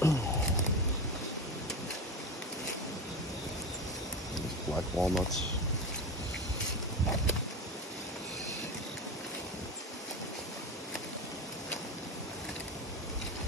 These black walnuts.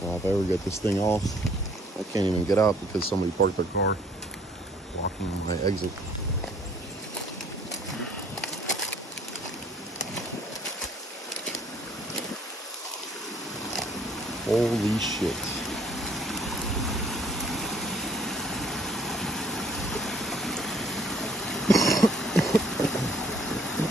Well, if I ever get this thing off, I can't even get out because somebody parked their car blocking my exit. Holy shit.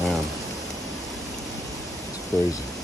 Man, it's crazy.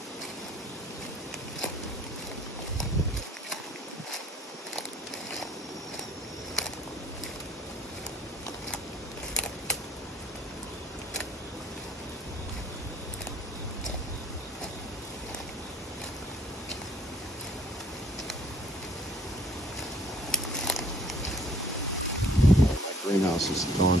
Greenhouse is gone.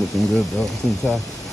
Looking good though, it's intact.